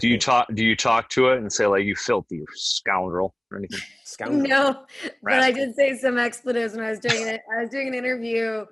Do you talk? Do you talk to it and say like "you filthy scoundrel" or anything? Scoundrel. No, but I did say some expletives when I was doing it. I was doing an interview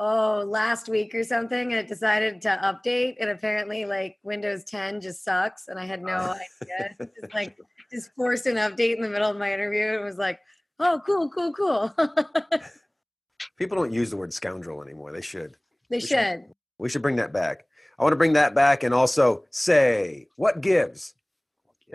oh last week or something and it decided to update and apparently like windows 10 just sucks and i had no oh. idea just like just forced an update in the middle of my interview and was like oh cool cool cool people don't use the word scoundrel anymore they should they we should. should we should bring that back i want to bring that back and also say what gives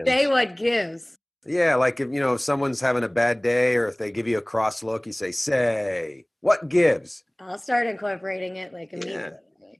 say what gives yeah like if you know if someone's having a bad day or if they give you a cross look you say say what gives I'll start incorporating it like immediately. Yeah.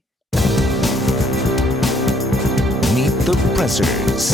Meet the Pressers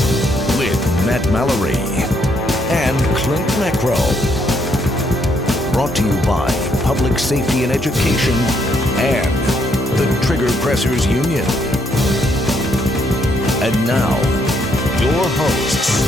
with Matt Mallory and Clint Macro. Brought to you by Public Safety and Education and the Trigger Pressers Union. And now, your hosts.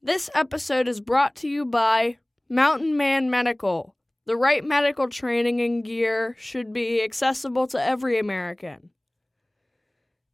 This episode is brought to you by Mountain Man Medical. The right medical training and gear should be accessible to every American.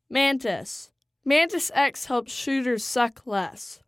Mantis. Mantis X helps shooters suck less.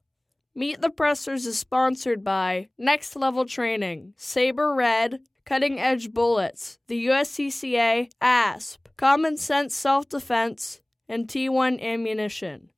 Meet the Pressers is sponsored by Next Level Training, Sabre Red, Cutting Edge Bullets, the USCCA, ASP, Common Sense Self Defense, and T1 Ammunition.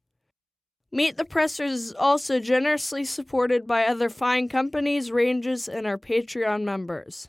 Meet the Pressers is also generously supported by other fine companies, ranges, and our Patreon members.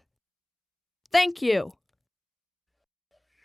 Thank you.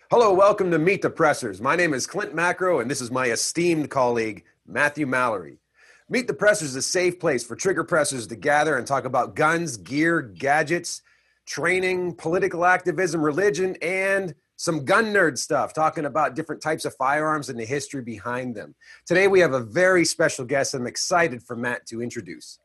Hello, welcome to Meet the Pressers. My name is Clint Macro, and this is my esteemed colleague, Matthew Mallory. Meet the Pressers is a safe place for trigger pressers to gather and talk about guns, gear, gadgets, training, political activism, religion, and some gun nerd stuff, talking about different types of firearms and the history behind them. Today, we have a very special guest I'm excited for Matt to introduce.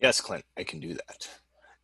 Yes, Clint, I can do that.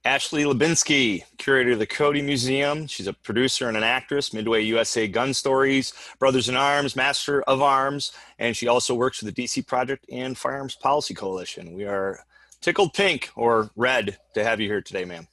Ashley Hlebinsky, curator of the Cody Museum. She's a producer and an actress, Midway USA Gun Stories, Brothers in Arms, Master of Arms, and she also works for the DC Project and Firearms Policy Coalition. We are tickled pink or red to have you here today, ma'am.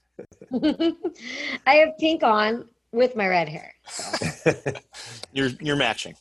I have pink on with my red hair. So. you're you're matching.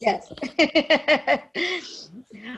Yes.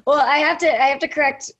well, I have to I have to correct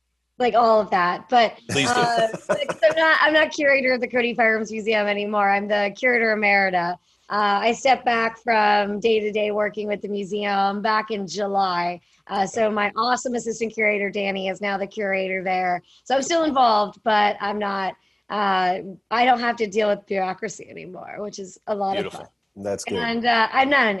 like all of that, but uh, I'm not I'm not curator of the Cody Firearms Museum anymore. I'm the curator emerita. Uh, I stepped back from day to day working with the museum back in July. Uh, so my awesome assistant curator Danny is now the curator there. So I'm still involved, but I'm not uh, I don't have to deal with bureaucracy anymore, which is a lot Beautiful. of fun. That's good. And uh, I'm not an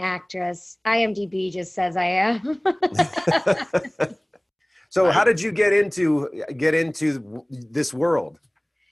actress. IMDb just says I am. so, how did you get into get into this world?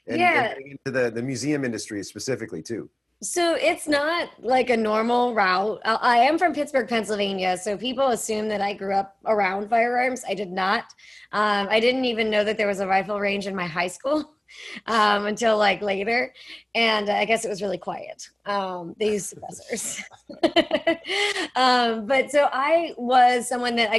And, yeah, and into the the museum industry specifically too. So it's not like a normal route. I am from Pittsburgh, Pennsylvania, so people assume that I grew up around firearms. I did not. Um, I didn't even know that there was a rifle range in my high school um, until like later. And I guess it was really quiet. Um, they used suppressors. um, but so I was someone that I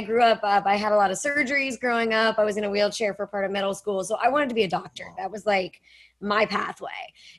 grew up, up. I had a lot of surgeries growing up. I was in a wheelchair for part of middle school. So I wanted to be a doctor. That was like my pathway.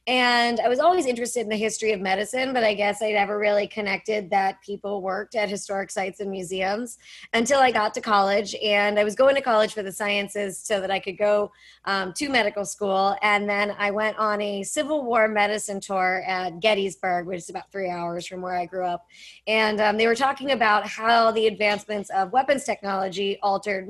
And I was always interested in the history of medicine, but I guess I never really connected that people worked at historic sites and museums until I got to college. And I was going to college for the sciences so that I could go um, to medical school. And then I went on a Civil War medicine tour at Gettysburg, which is about three hours from where I grew up. And um, they were talking about how the advancements of weapons technology altered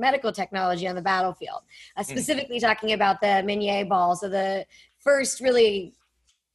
medical technology on the battlefield, uh, hmm. specifically mm. talking about the Minié ball, so the first really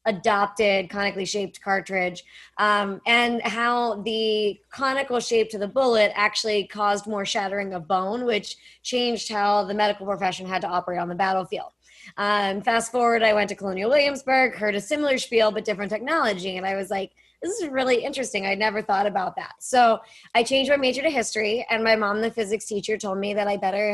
adopted conically shaped cartridge um, and how the conical shape to the bullet actually caused more shattering of bone which changed how the medical profession had to operate on the battlefield. Um, fast forward i went to colonial williamsburg heard a similar spiel but different technology and i was like this is really interesting. I never thought about that. So I changed my major to history, and my mom, the physics teacher, told me that I better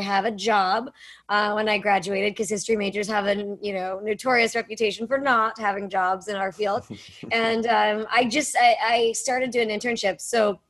have a job uh, when I graduated because history majors have a you know notorious reputation for not having jobs in our field. and um, I just I, I started doing internships. So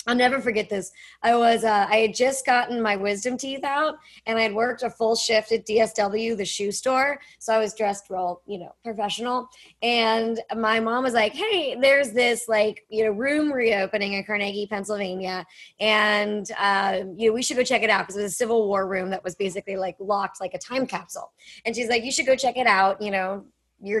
I'll never forget this. I was uh, I had just gotten my wisdom teeth out, and I had worked a full shift at DSW, the shoe store. So I was dressed real, you know, professional. And my mom was like, "Hey, there's this like you know room reopening in Carnegie, Pennsylvania, and uh, you know we should go check it out because it was a Civil War room that was basically like locked like a time capsule." And she's like, "You should go check it out. You know, you're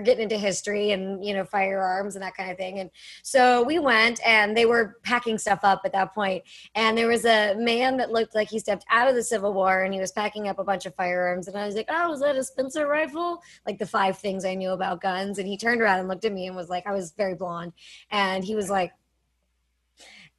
getting into history and you know firearms and that kind of thing. And so we went and they were packing stuff up at that point. And there was a man that looked like he stepped out of the civil war and he was packing up a bunch of firearms. And i was like oh is that a spencer rifle? Like the five things i knew about guns. And he turned around and looked at me and was like i was very blonde. And he was like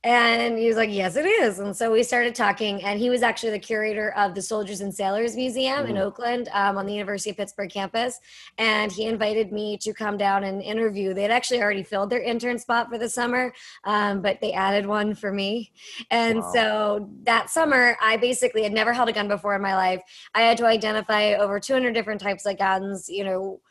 and he was like, Yes, it is. And so we started talking. And he was actually the curator of the Soldiers and Sailors Museum mm-hmm. in Oakland um, on the University of Pittsburgh campus. And he invited me to come down and interview. They had actually already filled their intern spot for the summer, um, but they added one for me. And wow. so that summer, I basically had never held a gun before in my life. I had to identify over 200 different types of guns, you know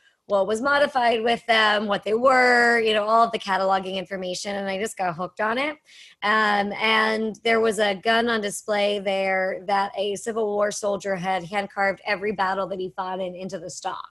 what was modified with them, what they were, you know, all of the cataloging information. And I just got hooked on it. Um, and there was a gun on display there that a Civil War soldier had hand carved every battle that he fought in into the stock.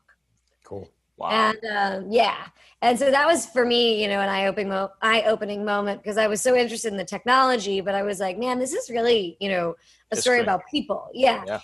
Cool. Wow. And um, yeah, and so that was for me, you know, an eye-opening, mo- eye-opening moment because I was so interested in the technology, but I was like, man, this is really, you know, a story about people. Yeah. yeah.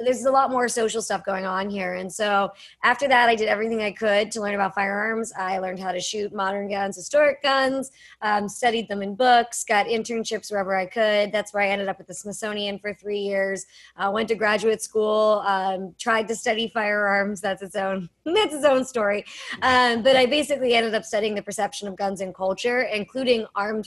There's a lot more social stuff going on here. And so after that, I did everything I could to learn about firearms. I learned how to shoot modern guns, historic guns, um, studied them in books, got internships wherever I could. That's where I ended up at the Smithsonian for three years. Uh, went to graduate school, um, tried to study firearms. That's its own, that's its own story. Um, but I basically ended up studying the perception of guns in culture, including armed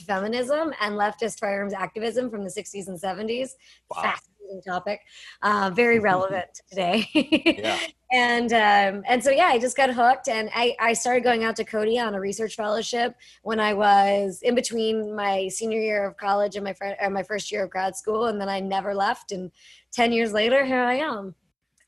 feminism and leftist firearms activism from the 60s and 70s wow. Fascinating topic, uh, very relevant today. yeah. And um, and so yeah, I just got hooked, and I I started going out to Cody on a research fellowship when I was in between my senior year of college and my fr- my first year of grad school, and then I never left. And ten years later, here I am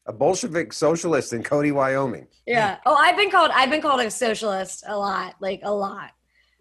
a Bolshevik socialist in Cody, Wyoming. Yeah. Oh, I've been called I've been called a socialist a lot, like a lot.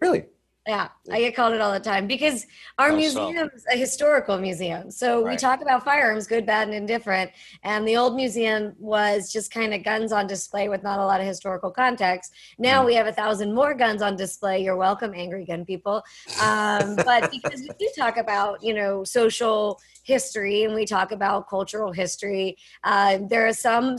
Really? Yeah, I get called it all the time because our museum is a historical museum. So right. we talk about firearms, good, bad, and indifferent. And the old museum was just kind of guns on display with not a lot of historical context. Now mm. we have a thousand more guns on display. You're welcome, angry gun people. Um, but because we do talk about, you know, social history and we talk about cultural history uh, there are some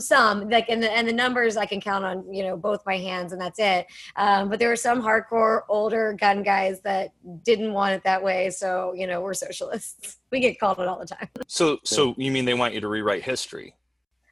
some like and the, and the numbers i can count on you know both my hands and that's it. Um, but there are some hardcore older gun guys that didn't want it that way so you know we're socialists. We get called it all the time. So so you mean they want you to rewrite history?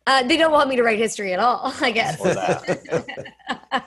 Uh, they don't want me to write history at all, I guess. uh,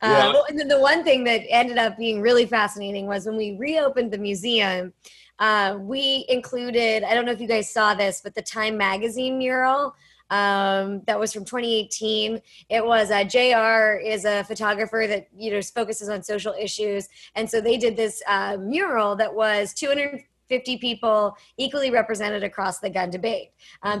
well, and then the one thing that ended up being really fascinating was when we reopened the museum, uh, we included, I don't know if you guys saw this, but the Time Magazine mural um, that was from 2018. It was uh, JR is a photographer that you know focuses on social issues, and so they did this uh, mural that was 200 50 people equally represented across the gun debate. Um,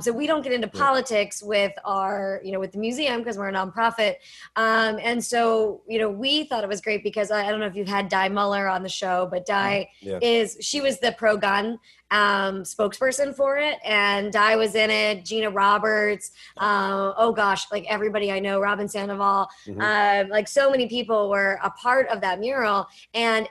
so we don't get into politics with our, you know, with the museum because we're a nonprofit. Um, and so, you know, we thought it was great because I, I, don't know if you've had Di Muller on the show, but Di yeah. is, she was the pro gun um, spokesperson for it, and I was in it. Gina Roberts, uh, oh gosh, like everybody I know, Robyn Sandoval, mm-hmm. uh, like so many people were a part of that mural, and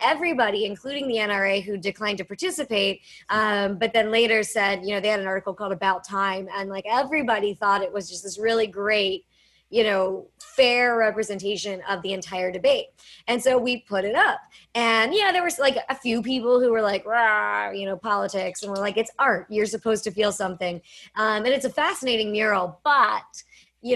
everybody, including the NRA, who declined to participate, um, but then later said, you know, they had an article called "About Time," and like everybody thought it was just this really great you know, fair representation of the entire debate. And so we put it up. And yeah, there was like a few people who were like, Rah, you know, politics. And we're like, it's art. You're supposed to feel something. Um, and it's a fascinating mural. But, you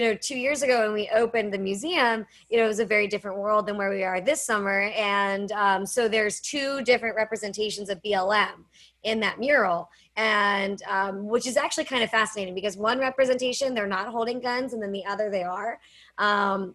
know, two years ago when we opened the museum, you know, it was a very different world than where we are this summer. And um, so there's two different representations of BLM in that mural. And um, which is actually kind of fascinating because one representation they're not holding guns and then the other they are. Um,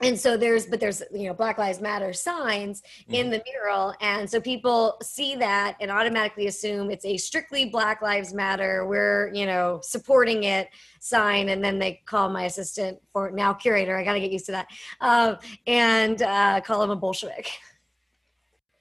and so there's but there's you know black lives matter signs mm-hmm. in the mural. And so people see that and automatically assume it's a strictly black lives matter we're you know supporting it sign. And then they call my assistant for now curator i got to get used to that um, and uh, call him a bolshevik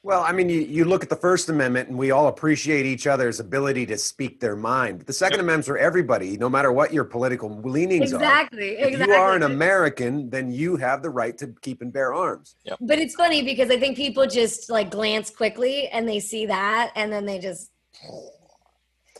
Well, I mean, you, you look at the First Amendment, and we all appreciate each other's ability to speak their mind. But the Second Yep. Amendment's for everybody, no matter what your political leanings are. Exactly. If exactly. you are an American, then you have the right to keep and bear arms. But it's funny because I think people just like glance quickly and they see that and then they just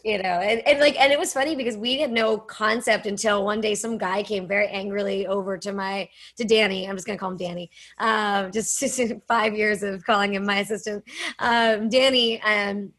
you know and, and like and it was funny because we had no concept until one day some guy came very angrily over to my to danny i'm just gonna call him danny um just, just five years of calling him my assistant um danny um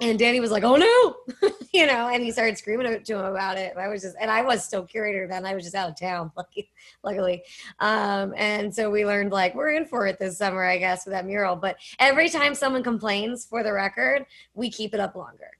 and Danny was like, "Oh no," you know, and he started screaming to him about it. And I was just, and I was still curator then. I was just out of town, luckily. Um, and so we learned like we're in for it this summer, I guess, with that mural. But every time someone complains, for the record, we keep it up longer.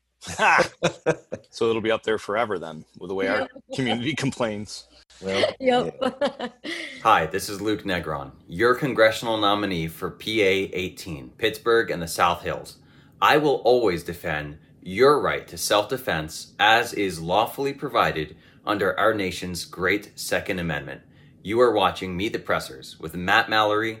so it'll be up there forever then, with the way our community complains. Well, Yep. Hi, this is Luke Negron, your congressional nominee for PA 18, Pittsburgh and the South Hills. I will always defend your right to self defense as is lawfully provided under our nation's great Second Amendment. You are watching Meet the Pressers with Matt Mallory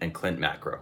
and Clint Macro.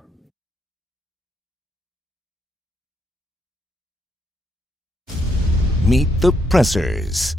Meet the Pressers.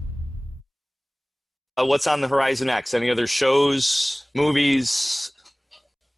Uh, what's on the horizon next? Any other shows, movies?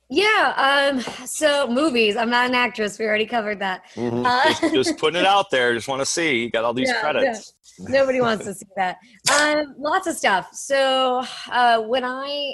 yeah. Um. So movies. I'm not an actress. We already covered that. mhm. Uh, Just, just putting it out there. Just want to see. You got all these Yeah, credits. Nobody wants to see that. Um, lots of stuff. So uh, when I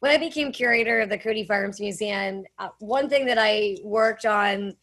when I became curator of the Cody Firearms Museum, uh, one thing that I worked on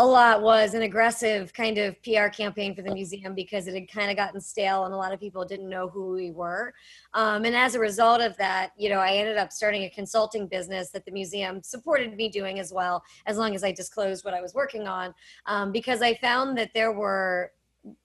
a lot was an aggressive kind of PR campaign for the museum because it had kind of gotten stale and a lot of people didn't know who we were. Um, and as a result of that, you know, I ended up starting a consulting business that the museum supported me doing as well, as long as I disclosed what I was working on, um, because I found that there were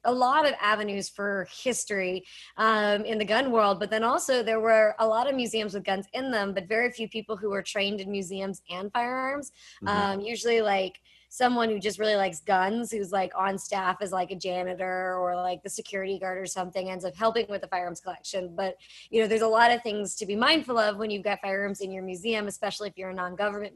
a lot of avenues for history um, in the gun world, but then also there were a lot of museums with guns in them, but very few people who were trained in museums and firearms. Mhm. Um, usually, like someone who just really likes guns, who's like on staff as like a janitor or like the security guard or something, ends up helping with the firearms collection. But you know, there's a lot of things to be mindful of when you've got firearms in your museum, especially if you're a non-government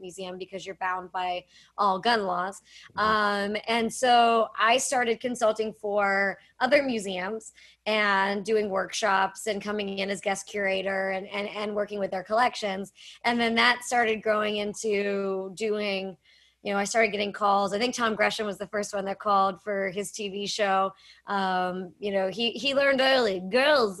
museum, because you're bound by all gun laws. Um, and so I started consulting for other museums and doing workshops and coming in as guest curator and, and, and working with their collections. And then that started growing into doing, you know, I started getting calls. I think Tom Gresham was the first one that called for his TV show. Um, you know, he, he learned early girls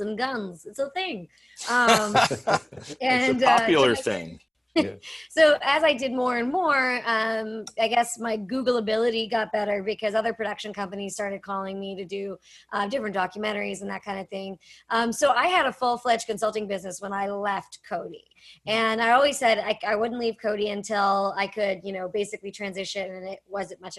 and guns. It's a thing. Um, and it's uh, a popular so I- thing. so as I did more and more, um, I guess my Google ability got better because other production companies started calling me to do uh, different documentaries and that kind of thing. Um, so I had a full fledged consulting business when I left Cody, and I always said I, I wouldn't leave Cody until I could, you know, basically transition, and it wasn't much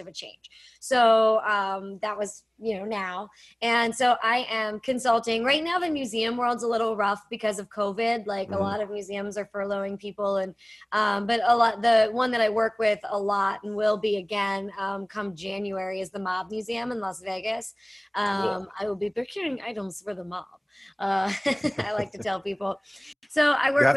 of a change. So um, that was, you know, now, and so I am consulting right now. The museum world's a little rough because of COVID. Like Mhm. a lot of museums are furloughing people and um, but a lot the one that i work with a lot and will be again um, come january is the mob museum in las vegas um, i will be procuring items for the mob uh, i like to tell people so i work You have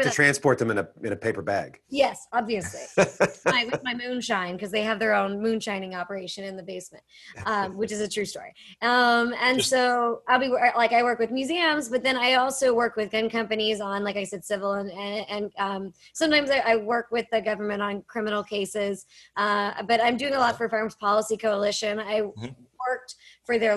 with to transport them in a in a paper bag. yes obviously my, with my moonshine because they have their own moonshining operation in the basement, um, which is a true story. Um, and so I'll be like I work with museums, but then I also work with gun companies on, like I said, civil and and, and um, sometimes I, I work with the government on criminal cases. Uh, but I'm doing a lot for Firearms Policy Coalition. I Mhm. worked for their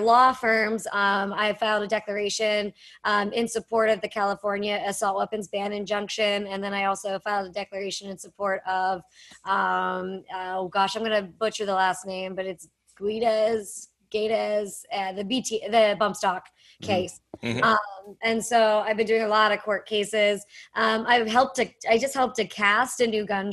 law firms. Um, I filed a declaration um, in support of the California assault weapons ban injunction, and then I also filed a declaration in support of um, oh gosh, I'm gonna butcher the last name, but it's Guides, Gaides, uh, the BT, the bump stock. Case. Mhm. Um, and so I've been doing a lot of court cases. Um, I've helped to, I just helped to cast a new gun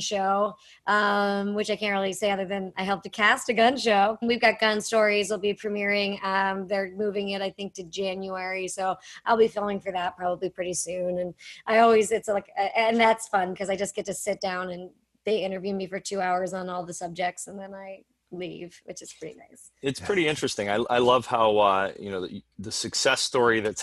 show, um, which I can't really say other than I helped to cast a gun show. We've got gun stories. will be premiering. Um, they're moving it, I think, to January. So I'll be filming for that probably pretty soon. And I always, it's like, and that's fun because I just get to sit down and they interview me for two hours on all the subjects and then I leave, which is pretty nice. It's pretty interesting. I, I love how uh, you know the, the success story that's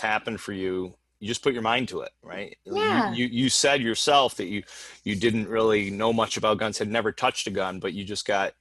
happened for you. You just put your mind to it, right? You- Yeah. You, you said yourself that you you didn't really know much about guns, had never touched a gun, but you just got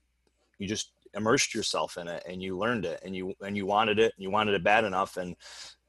you just immersed yourself in it and you learned it and you and you wanted it and you wanted it bad enough and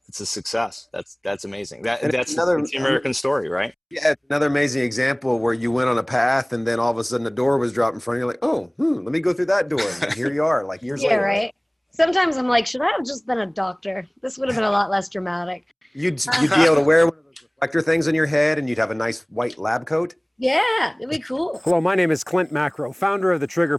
it's a success. That's that's amazing. That And that's another- the American story, right? Yeah, another amazing example where you went on a path and then all of a sudden a door was dropped in front of you. Like, oh, hmm, let me go through that door. And here you are, like years Yeah, later. right. Sometimes I'm like, should I have just been a doctor? This would have been a lot less dramatic. You'd you'd be able to wear one of those reflector things on your head, and you'd have a nice white lab coat. Yeah, it'd be cool. Hello, my name is Clint Macro, founder of the Trigger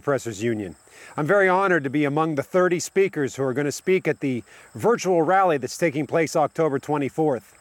Pressers Union. I'm very honored to be among the 30 speakers who are going to speak at the virtual rally that's taking place October 24th.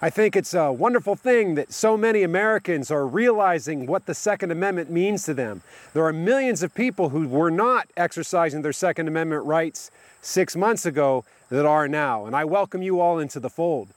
I think it's a wonderful thing that so many Americans are realizing what the Second Amendment means to them. There are millions of people who were not exercising their Second Amendment rights six months ago that are now, and I welcome you all into the fold.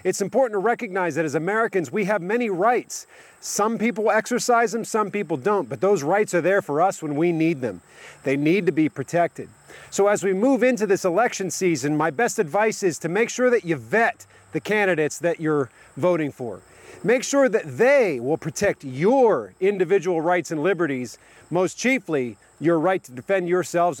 It's important to recognize that as Americans, we have many rights. Some people exercise them, some people don't, but those rights are there for us when we need them. They need to be protected. So, as we move into this election season, my best advice is to make sure that you vet the candidates that you're voting for. Make sure that they will protect your individual rights and liberties, most chiefly, your right to defend yourselves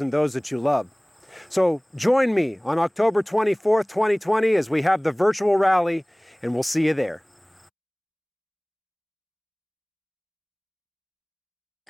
and those that you love. So join me on October 24th, 2020, as we have the virtual rally, and we'll see you there.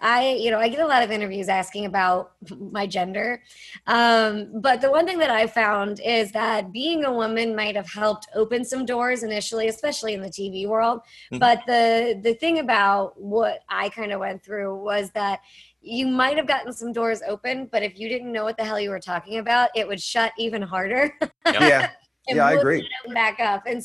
I, you know, I get a lot of interviews asking about my gender. Um, but the one thing that I found is that being a woman might have helped open some doors initially, especially in the TV world. Mhm. But the the thing about what I kind of went through was that you might have gotten some doors open, but if you didn't know what the hell you were talking about, it would shut even harder. Yeah, and Yeah, I agree. back up. And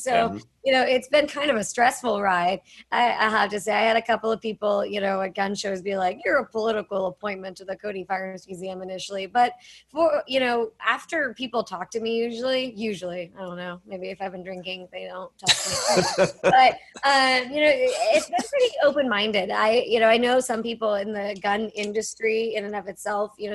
so Yeah. you know, it's been kind of a stressful ride. I, I have to say, I had a couple of people, you know, at gun shows be like, "You're a political appointment to the Cody Firearms Museum" initially, but for you know, after people talk to me, usually, usually, I don't know, maybe if I've been drinking, they don't talk to me. but um, you know, it's been pretty open-minded. I, you know, I know some people in the gun industry, in and of itself, you know,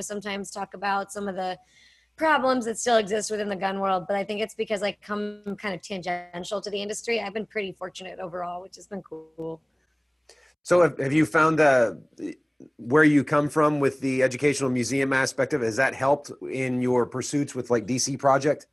sometimes talk about some of the problems that still exist within the gun world, but I think it's because I come kind of tangential to the industry. I've been pretty fortunate overall, which has been cool. So have, have you found uh, where you come from with the educational museum aspect of it? Has that helped in your pursuits with like DC Project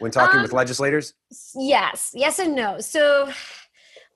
when talking with Um, legislators? Yes, yes and no. So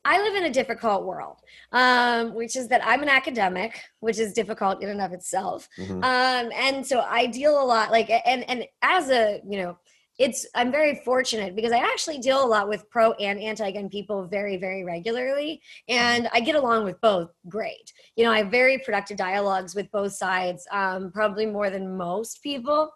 I live in a difficult world, um, which is that I'm an academic, which is difficult in and of itself. Mhm. um and so i deal a lot like and and as a you know it's i'm very fortunate because i actually deal a lot with pro and anti-gun people very very regularly and i get along with both great you know i have very productive dialogues with both sides um, probably more than most people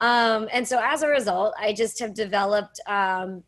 um, and so as a result i just have developed um,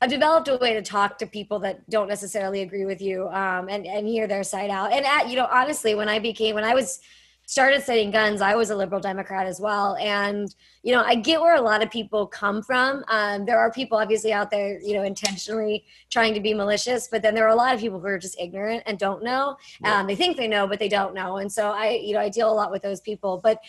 I've developed a way to talk to people that don't necessarily agree with you um, and, and hear their side out. And at, you know, honestly, when I became, when I was started studying guns, I was a liberal Democrat as well. And, you know, I get where a lot of people come from. Um, there are people obviously out there, you know, intentionally trying to be malicious, but then there are a lot of people who are just ignorant and don't know. Yeah. Um, they think they know, but they don't know. And so I, you know, I deal a lot with those people. But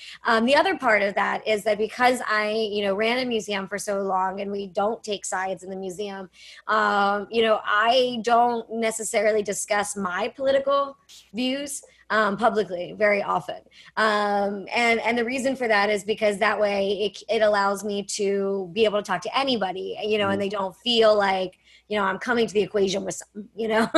um, the other part of that is that because I, you know, ran a museum for so long and we don't take sides in the museum, um, you know, I don't necessarily discuss my political views um, publicly very often. Um, and, and the reason for that is because that way it, it allows me to be able to talk to anybody, you know, and they don't feel like, you know, I'm coming to the equation with some, you know.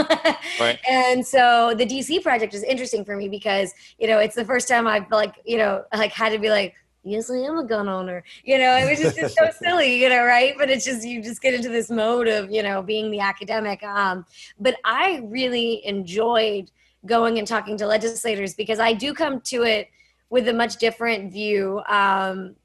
Right. And so the DC project is interesting for me because, you know, it's the first time I've like, you know, like had to be like, yes, I am a gun owner. You know, it was just it's so silly, you know, right? But it's just you just get into this mode of, you know, being the academic. Um, but I really enjoyed going and talking to legislators because I do come to it with a much different view. Um,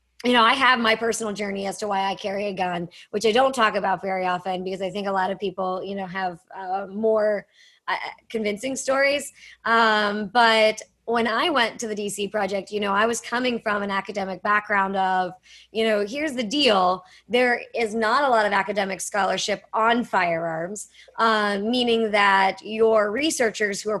you know, I have my personal journey as to why I carry a gun, which I don't talk about very often because I think a lot of people, you know, have uh, more uh, convincing stories. Um, but when I went to the DC project, you know, I was coming from an academic background of, you know, here's the deal. There is not a lot of academic scholarship on firearms, um, meaning that your researchers who are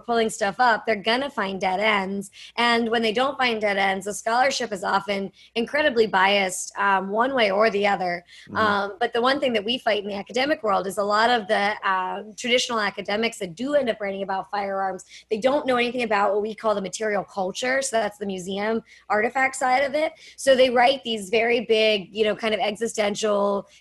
pulling stuff up, they're going to find dead ends. And when they don't find dead ends, the scholarship is often incredibly biased um, one way or the other. Mhm. Um, but the one thing that we fight in the academic world is a lot of the uh, traditional academics that do end up writing about firearms, they don't know anything about what we call the material culture. So that's the museum artifact side of it. So they write these very big, you know, kind of existential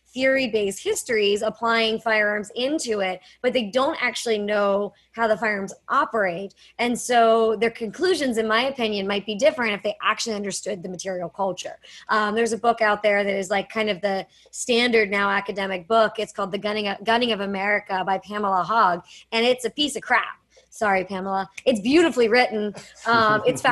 theory based histories applying firearms into it, but they don't actually know how the firearms operate. And so their conclusions, in my opinion, might be different if they actually understood the material culture. Um, there's a book out there that is like kind of the standard now academic book. It's called The Gunning of, Gunning of America by Pamela Haag, and it's a piece of crap sorry pamela. It's beautifully written. Um, it's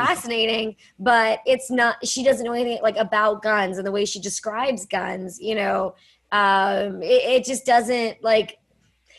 fascinating but it's not she doesn't know anything like about guns and the way she describes guns you know? Um, it, it, just doesn't like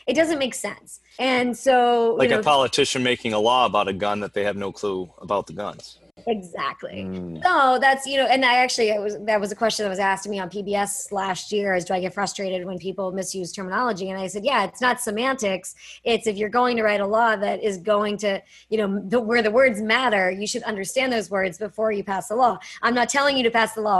it doesn't make sense. And so like know, a politician making a law about a gun that they have no clue about the guns Exactly. Mm. So that's you know, and I actually it was that was a question that was asked to me on PBS last year: is do I get frustrated when people misuse terminology? And I said, yeah, it's not semantics. It's if you're going to write a law that is going to you know the, where the words matter, you should understand those words before you pass the law. I'm not telling you to pass the law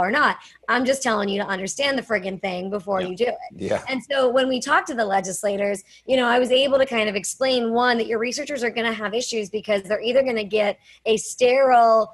or not. I'm just telling you to understand the friggin' thing before yeah. you do it. Yeah. And so when we talk to the legislators, you know, I was able to kind of explain one that your researchers are going to have issues because they're either going to get a sterile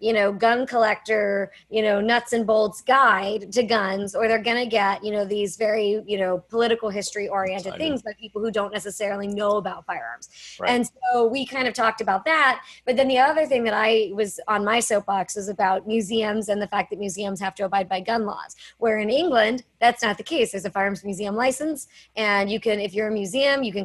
you know, gun collector, you know, nuts and bolts guide to guns, or they're going to get, you know, these very, you know, political history oriented things by people who don't necessarily know about firearms. Right. And so we kind of talked about that. But then the other thing that I was on my soapbox was about museums and the fact that museums have to abide by gun laws, where in England, that's not the case. There's a firearms museum license, and you can, if you're a museum, you can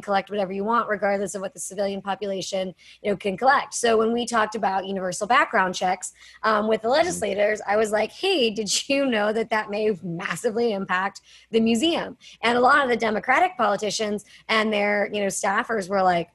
collect whatever you want, regardless of what the civilian population, you know, can collect. So when we talked about universal background checks um, with the mm-hmm. legislators, I was like, "Hey, did you know that that may massively impact the museum?" And a lot of the Democratic politicians and their, you know, staffers were like,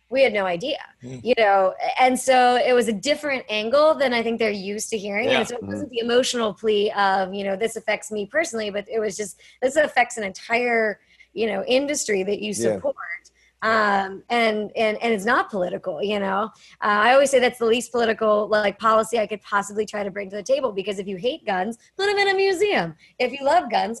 we had no idea mm. you know and so it was a different angle than i think they're used to hearing yeah. and so it wasn't the emotional plea of you know this affects me personally but it was just this affects an entire you know industry that you support yeah um, and and and it's not political. You know, uh, I always say that's the least political like policy I could possibly try to bring to the table because if you hate guns, put them in a museum. If you love guns,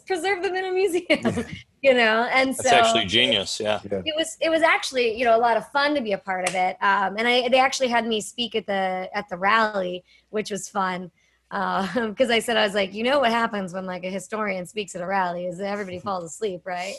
preserve them in a museum. you know and so That's so actually genius yeah. it was it was actually you know a lot of fun to be a part of it um, and i they actually had me speak at the at the rally which was fun because uh, I said I was like, you know what happens when like a historian speaks at a rally is everybody falls asleep, right?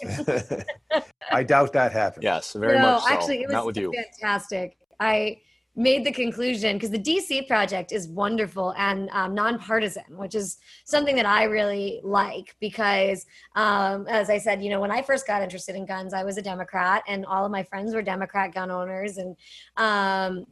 I doubt that happened. Yes, very no, much. So. Actually, it was fantastic. I made the conclusion because the DC project is wonderful and um, nonpartisan, which is something that I really like because, um, as I said, you know, when I first got interested in guns, I was a Democrat and all of my friends were Democrat gun owners. And um,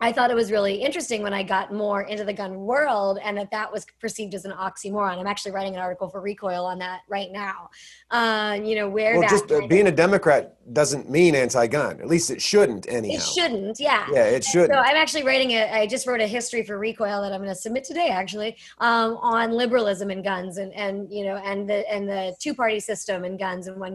I thought it was really interesting when I got more into the gun world and that that was perceived as an oxymoron. I'm actually writing an article for Recoil on that right now. Uh, you know, where well, just uh, being a Democrat doesn't mean anti-gun. At least it shouldn't anyhow. It shouldn't, yeah. Yeah, it should. So I'm actually writing a, I just wrote a history for Recoil that I'm going to submit today actually um, on liberalism and guns and, and, you know, and the, and the two-party system and guns and when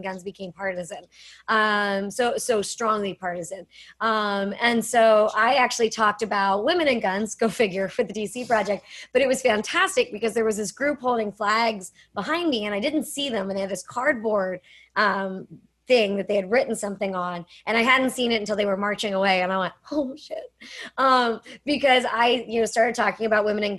guns became partisan. Um, so, so strongly partisan. Um, and so I actually talked about women and guns, go figure, for the DC project. But it was fantastic because there was this group holding flags behind me, and I didn't see them, and they had this cardboard um, thing that they had written something on and i hadn't seen it until they were marching away and i went oh shit. Um, because i you know started talking about women and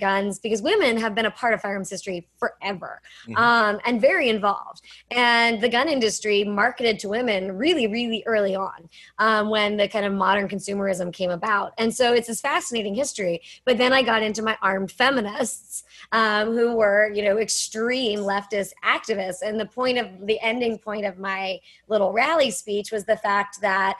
guns because women have been a part of firearms history forever mm-hmm. um, and very involved. And the gun industry marketed to women really really early on um, when the kind of modern consumerism came about. And so it's this fascinating history but then i got into my armed feminists um, who were you know extreme leftist activists. And the point of the ending point of my little rally speech was the fact that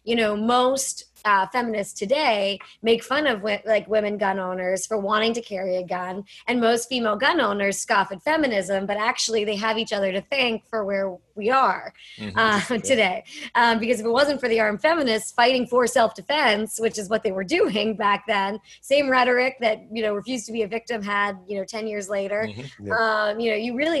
you know most uh, feminists today make fun of like women gun owners for wanting to carry a gun, and most female gun owners scoff at feminism, but actually they have each other to thank for where we are mm-hmm. uh, today. Um, because if it wasn't for the armed feminists fighting for self-defense, which is what they were doing back then, same rhetoric that you know refused to be a victim had you know ten years later. Mm-hmm. Yeah. Um, you know, you really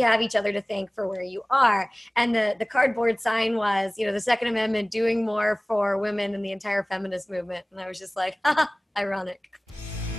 have each other to thank for where you are. And the the cardboard sign was you know the Second Amendment doing more for women and the entire feminist feminist movement. And I was just like, ironic.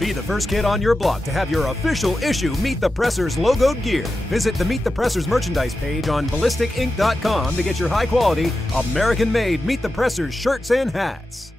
Be the first kid on your block to have your official issue Meet the Pressers logoed gear. Visit the Meet the Pressers merchandise page on ballisticink.com to get your high quality, American made Meet the Pressers shirts and hats.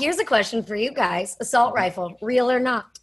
here's a question for you guys: assault rifle, real or not?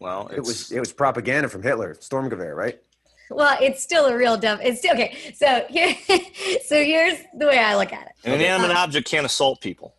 Well, It was it was propaganda from Hitler, Sturmgewehr, right? Well, it's still a real dumb. It's still okay. So here, so here's the way I look at it. an inanimate object can't assault people.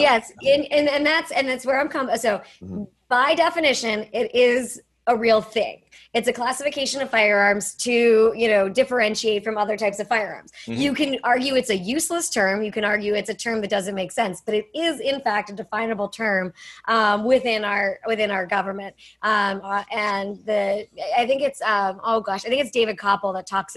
Yes, and, and and that's and that's where I'm coming. So, Mhm. by definition, it is a real thing. It's a classification of firearms to you know differentiate from other types of firearms. Mhm. You can argue it's a useless term. You can argue it's a term that doesn't make sense, but it is in fact a definable term um, within our within our government. Um, uh, and the I think it's um, oh gosh, I think it's David Kopel that talks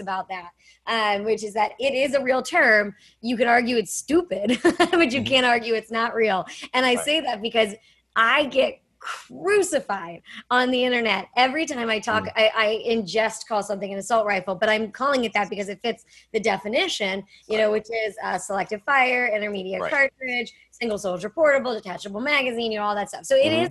about that. Um, which is that it is a real term. You can argue it's stupid, but you Mhm. can't argue it's not real. And I Right. say that because I get crucified on the internet every time I talk. I, I ingest call something an assault rifle, but I'm calling it that because it fits the definition, you know, which is uh, selective fire, intermediate Right. cartridge, single soldier portable, detachable magazine, you know, all that stuff. So it is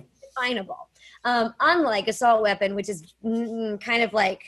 definable. Um, unlike assault weapon, which is mm, kind of like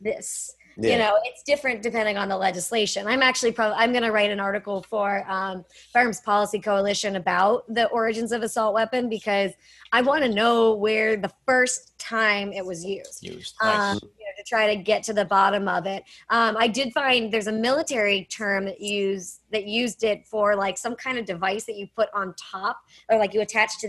this you know it's different depending on the legislation i'm actually probably i'm going to write an article for um, firearms policy coalition about the origins of assault weapon because i want to know where the first time it was used used. um, Nice. To try to get to the bottom of it. Um, I did find there's a military term that used that used it for like some kind of device that you put on top or like you attach to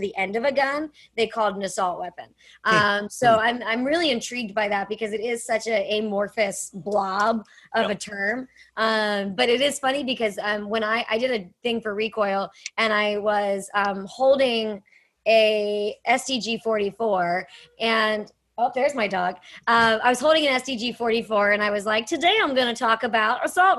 the end of a gun. They called an assault weapon. Um, so I'm I'm really intrigued by that because it is such a amorphous blob of a term. Um, but it is funny because um, when I I did a thing for Recoil and I was um, holding a StG 44 and Oh, there's my dog. Uh, I was holding an StG 44, and I was like, "Today I'm going to talk about assault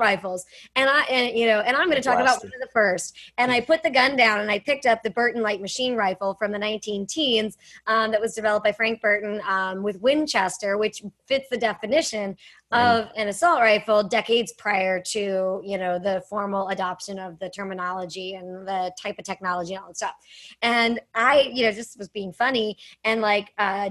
rifles, and I, and you know, and I'm going to talk about one of the first. And I put the gun down, and I picked up the Burton light machine rifle from the 19 teens um, that was developed by Frank Burton um, with Winchester, which fits the definition of an assault rifle decades prior to you know the formal adoption of the terminology and the type of technology and all that stuff. And I, you know, just was being funny. And like uh,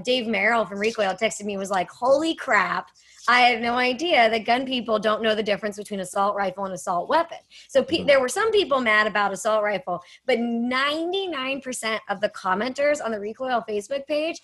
Dave Merrill from Recoil texted me was like, "Holy crap! I have no idea that gun people don't know the difference between assault rifle and assault weapon." So pe- there were some people mad about assault rifle, but 99% of the commenters on the Recoil Facebook page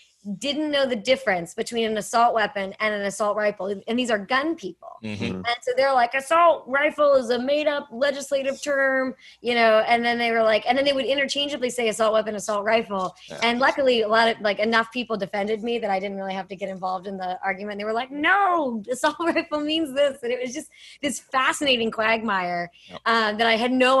didn't know the difference between an assault weapon and an assault rifle. And these are gun people. Mhm. And so they're like, assault rifle is a made up legislative term, you know, and then they were like, and then they would interchangeably say assault weapon, assault rifle. Yeah. And luckily, a lot of like enough people defended me that I didn't really have to get involved in the argument. They were like, no, assault rifle means this. And it was just this fascinating quagmire Yep. uh, that I had no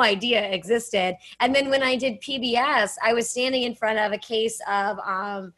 idea existed. And then when I did PBS, I was standing in front of a case of, um,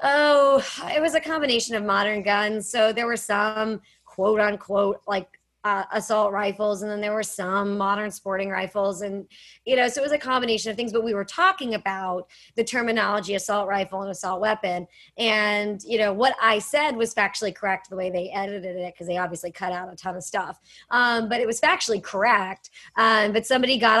oh, it was a combination of modern guns. So there were some quote unquote like uh, assault rifles, and then there were some modern sporting rifles, and you know, so it was a combination of things. But we were talking about the terminology assault rifle and assault weapon, and you know, what I said was factually correct the way they edited it because they obviously cut out a ton of stuff. Um, but it was factually correct. Um, but somebody got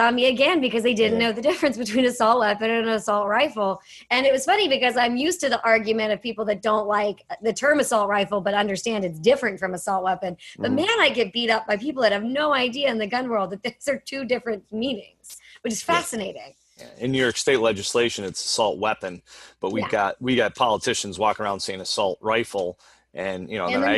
on me again because they didn't know the difference between assault weapon and an assault rifle. And it was funny because I'm used to the argument of people that don't like the term assault rifle but understand it's different from assault weapon. But Mhm. man, I get beat up by people that have no idea in the gun world that these are two different meanings, which is fascinating. in New York state legislation, it's assault weapon, but we Yeah. got we got politicians walking around saying assault rifle, and you know, And then the I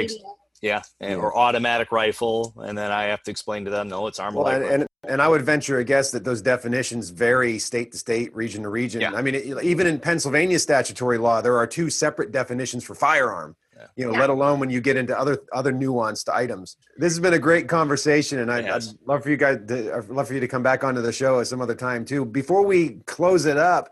ex- yeah, and, Yeah. or automatic rifle, and then I have to explain to them, no, it's armed Well, and, and and I would venture a guess that those definitions vary state to state, region to region. Yeah. I mean, it, even in Pennsylvania statutory law, there are two separate definitions for firearm. Yeah. You know, Yeah. let alone when you get into other other nuanced items. This has been a great conversation, and I, It I'd has. love for you guys. To, I'd love for you to come back onto the show at some other time too. Before we close it up,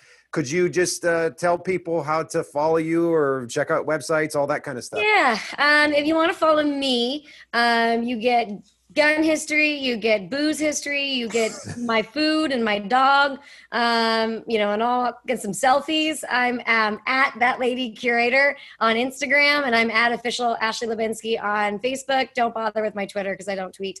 could you just uh, tell people how to follow you or check out websites, all that kind of stuff? Yeah. Um, if you want to follow me, um, you get gun history, you get booze history, you get my food and my dog, um, you know, and all get some selfies. I'm um, at that lady curator on Instagram, and I'm at official Ashley Hlebinsky on Facebook. Don't bother with my Twitter because I don't tweet.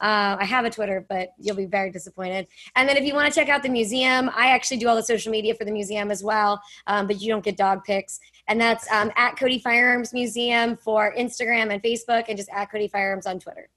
Uh, I have a Twitter, but you'll be very disappointed. And then if you want to check out the museum, I actually do all the social media for the museum as well, um, but you don't get dog pics. And that's um, at Cody Firearms Museum for Instagram and Facebook, and just at Cody Firearms on Twitter.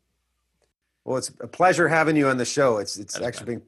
Well, it's a pleasure having you on the show. It's it's actually been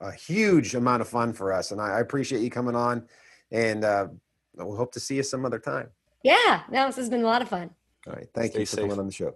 a, a, huge amount of fun for us, and I, I appreciate you coming on. And uh, we'll hope to see you some other time. Yeah, no, this has been a lot of fun. All right, thank Stay you for safe. coming on the show.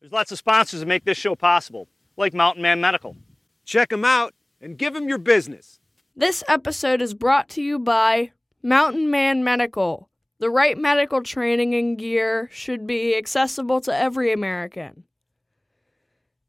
There's lots of sponsors that make this show possible, like Mountain Man Medical. Check them out and give them your business. This episode is brought to you by Mountain Man Medical. The right medical training and gear should be accessible to every American.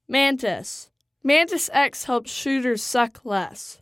Mantis. Mantis X helps shooters suck less.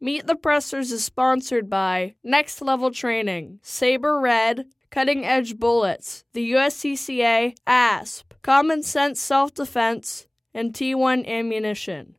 Meet the Pressers is sponsored by Next Level Training, Sabre Red, Cutting Edge Bullets, the USCCA, ASP, Common Sense Self Defense, and T1 Ammunition.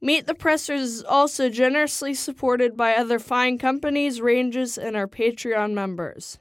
Meet the Pressers is also generously supported by other fine companies, ranges, and our Patreon members.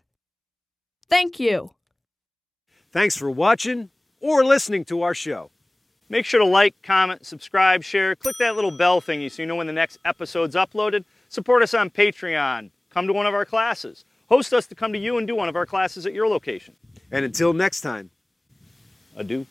Thank you. Thanks for watching or listening to our show. Make sure to like, comment, subscribe, share. Click that little bell thingy so you know when the next episode's uploaded. Support us on Patreon. Come to one of our classes. Host us to come to you and do one of our classes at your location. And until next time. Adieu.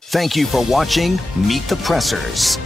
Thank you for watching Meet the Pressers.